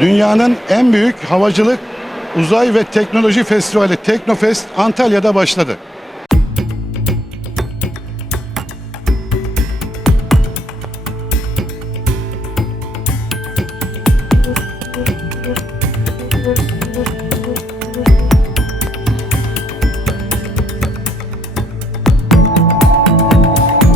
Dünyanın en büyük havacılık, uzay ve teknoloji festivali Teknofest Antalya'da başladı.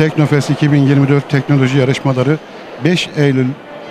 Teknofest 2024 teknoloji yarışmaları 5 Eylül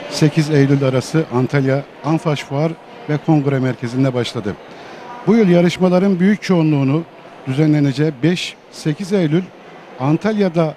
8 Eylül arası Antalya Anfaş Fuar ve Kongre Merkezi'nde başladı. Bu yıl yarışmaların büyük çoğunluğunu düzenleneceği 5-8 Eylül Antalya'da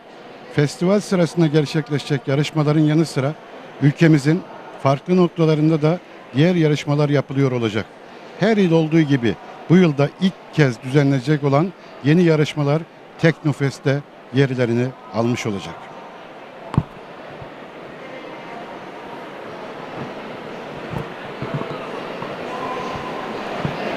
festival sırasında gerçekleşecek yarışmaların yanı sıra ülkemizin farklı noktalarında da diğer yarışmalar yapılıyor olacak. Her yıl olduğu gibi bu yılda ilk kez düzenlenecek olan yeni yarışmalar Teknofest'te yerlerini almış olacak.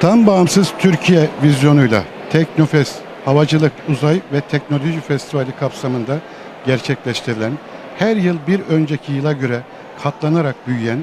Tam bağımsız Türkiye vizyonuyla Teknofest Havacılık, Uzay ve Teknoloji Festivali kapsamında gerçekleştirilen, her yıl bir önceki yıla göre katlanarak büyüyen,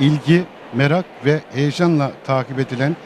ilgi, merak ve heyecanla takip edilen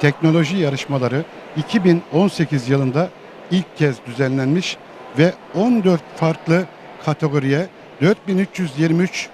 teknoloji yarışmaları 2018 yılında ilk kez düzenlenmiş ve 14 farklı kategoriye 4323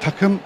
takım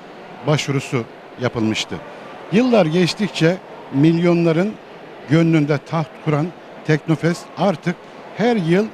başvurusu yapılmıştı. Yıllar geçtikçe milyonların gönlünde taht kuran Teknofest artık her yıl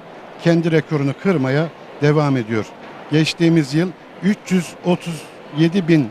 kendi rekorunu kırmaya devam ediyor. Geçtiğimiz yıl 337 bin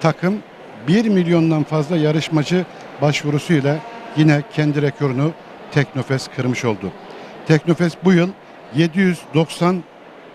takım 1 milyondan fazla yarışmacı başvurusuyla yine kendi rekorunu Teknofest kırmış oldu. Teknofest bu yıl 790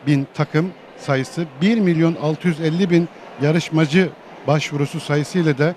bin takım sayısı 1 milyon 650 bin yarışmacı başvurusu sayısıyla da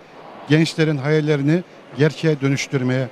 gençlerin hayallerini gerçeğe dönüştürmeye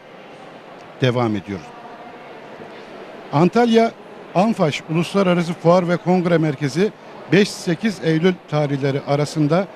devam ediyor. Antalya Anfaş Uluslararası Fuar ve Kongre Merkezi 5-8 Eylül tarihleri arasında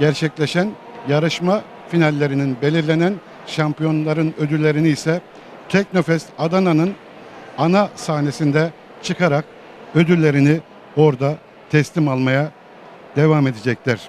gerçekleşen yarışma finallerinin belirlenen şampiyonların ödüllerini ise Teknofest Adana'nın ana sahnesinde çıkarak ödüllerini orada teslim almaya devam edecekler.